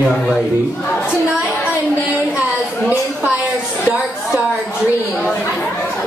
young lady? Tonight I'm known as Moonfire's Dark Star Dream.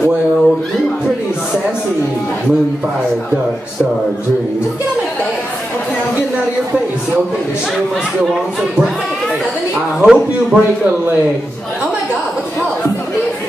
Well, you're pretty sassy, Moonfire Dark Star Dream. Just get on my face. Okay, I'm getting out of your face. Okay, the show must go on, so break. Like the 70s? I hope you break a leg. Oh my god, what the hell? 70s?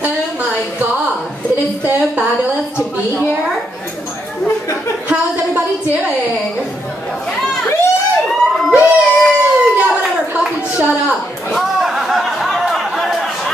Oh my god, it is so fabulous to be here. How's everybody doing? Woo! Yeah, whatever, fucking shut up.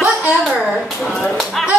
Whatever.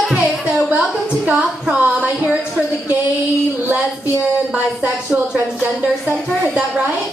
Okay, so welcome to Goth Prom. I hear it's for the gay, lesbian, bisexual, transgender center. Is that right?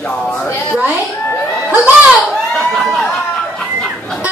Yeah. Right? Hello!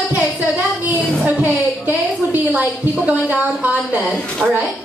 Okay, so that means, okay, gays would be like people going down on men, alright?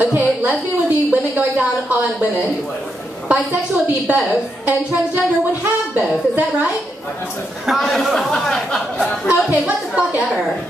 Okay, lesbian would be women going down on women. Bisexual would be both, and transgender would have both. Is that right? Okay, what the fuck ever.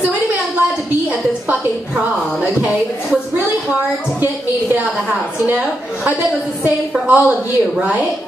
So anyway, I'm glad to be at this fucking prom, okay? It was really hard to get me to get out of the house, you know? I bet it was the same for all of you, right?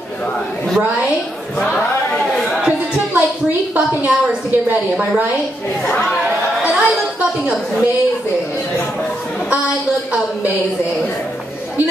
Right? Right! Because it took like three fucking hours to get ready, am I right? And I look fucking amazing. I look amazing.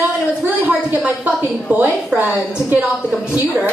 Know, and it was really hard to get my fucking boyfriend to get off the computer.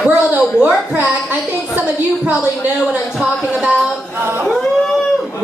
World of Warcraft, I think some of you probably know what I'm talking about.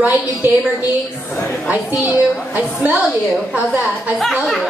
Right, you gamer geeks? I see you. I smell you. How's that? I smell you.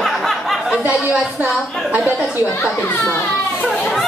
Is that you I smell? I bet that's you I fucking smell.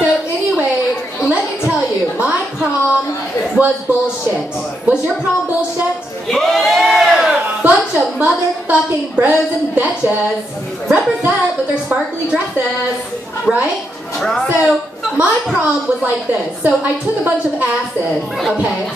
So anyway, let me tell you, my prom was bullshit. Was your prom bullshit? Of motherfucking bros and betches represent with their sparkly dresses, right? So my prom was like this. So I took a bunch of acid, okay?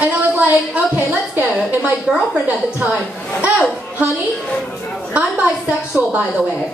And I was like, okay, let's go. And my girlfriend at the time, oh, honey, I'm bisexual, by the way.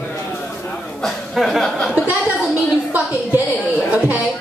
But that doesn't mean you fucking get any, okay?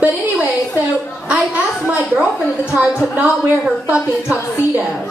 But anyway, I asked my girlfriend at the time to not wear her fucking tuxedo.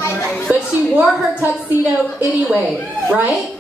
But she wore her tuxedo anyway, right?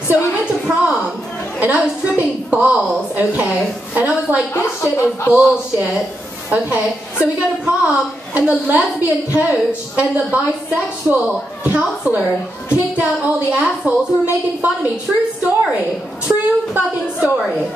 So we went to prom, and I was tripping balls, okay? And I was like, this shit is bullshit. Okay, so we go to prom, and the lesbian coach and the bisexual counselor kicked out all the assholes who were making fun of me. True story. True fucking story.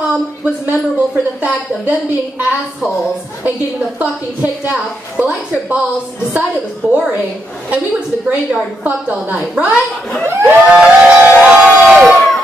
Prom was memorable for the fact of them being assholes and getting the fucking kicked out. Well, I tripped balls, decided it was boring, and we went to the graveyard and fucked all night, right?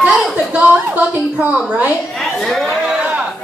That is the goth fucking prom, right?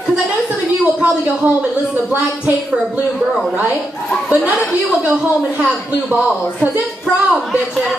Because I know some of you will probably go home and listen to Black Tape for a Blue Girl, right? But none of you will go home and have blue balls. Because it's prom, bitches.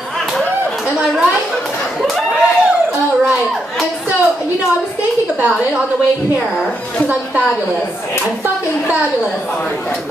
Am I right? Right. And so, you know, I was thinking about it on the way here because I'm fabulous. I'm fucking fabulous.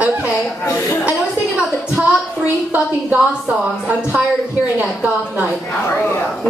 Okay? And I was thinking about the top three fucking goth songs I'm tired of hearing at goth night.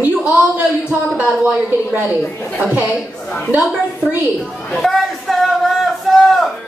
You all know you talk about it while you're getting ready. Okay? Number three.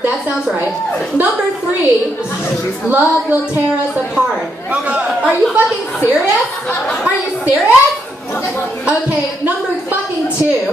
That sounds right. Number three, love will tear us apart. Are you fucking serious? Are you serious? Okay, number fucking two,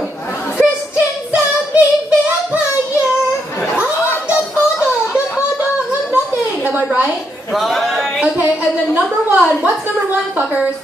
Christian zombie vampire. I am the father, the father of nothing. Am I right? Right. Okay, and then number one, what's number one, fuckers?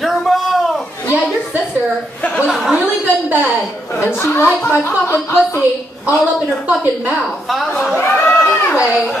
Your mom. Yeah, your sister was really good in bed, and she liked my fucking pussy all up in her fucking mouth. Anyway,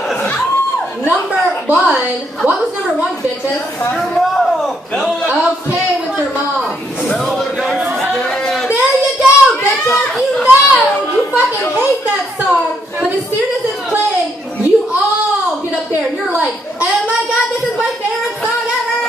number one, what was number one, bitches? Your mom. Okay, with your mom. Bela Lugosi's dead. There you go, bitches. You know, you fucking hate that song, but as soon as it's playing, you all get up there and you're like, oh my god, this is my favorite song ever.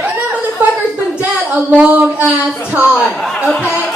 And that motherfucker's been dead a long ass time. Okay?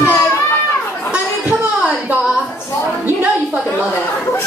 Okay? I mean, come on, goth. You know you fucking love it.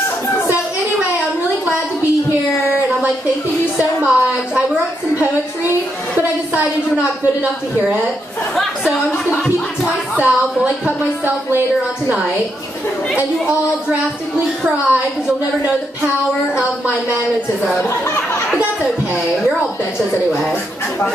So anyway, I'm really glad to be here, and I'm like, thank you so much. I wrote some poetry, but I decided you're not good enough to hear it. So I'm just to keep it to myself while I cut myself later on tonight. And you all drastically cry because you'll never know the power of my magnetism. But that's okay. You're all bitches anyway.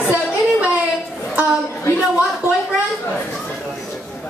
So anyway, um, you know what, boyfriend?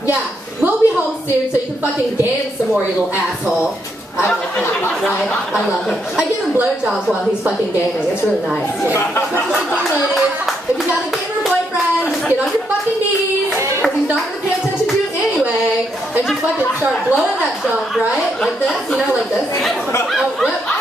Yeah, we'll be home soon so you can fucking dance some more, you little asshole. I love him, right? I love him. I give him blowjobs while he's fucking gaming. It's really nice. Yeah. if you got a gamer boyfriend, just get on your fucking knees, because he's not going to pay attention to you anyway, and just fucking start blowing that junk, right? Like this, you know, like this. Oh,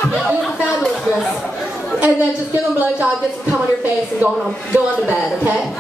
whip. Yeah, fabulous this. And then just give them a blowjob, get some cum on your face, and go on, go on to bed, okay?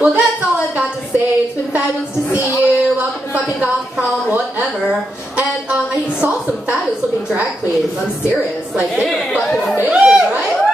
Well, that's all I've got to say. It's been fabulous to see you. Welcome to fucking Goth Prom, whatever. And um, I saw some fabulous looking drag queens. I'm serious. Like, they were fucking amazing, right?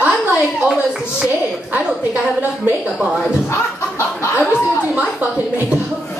I'm like almost ashamed. I don't think I have enough makeup on. I was gonna do my fucking makeup.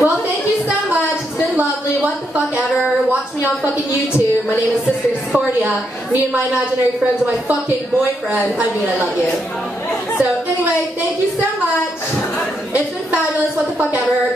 Well, thank you so much. It's been lovely. What the fuck ever. Watch me on fucking YouTube. My name is Sister Discordia. Me and my imaginary friends are my fucking boyfriend. I mean, I love you. So anyway, thank you so much. It's been fabulous. What the fuck ever.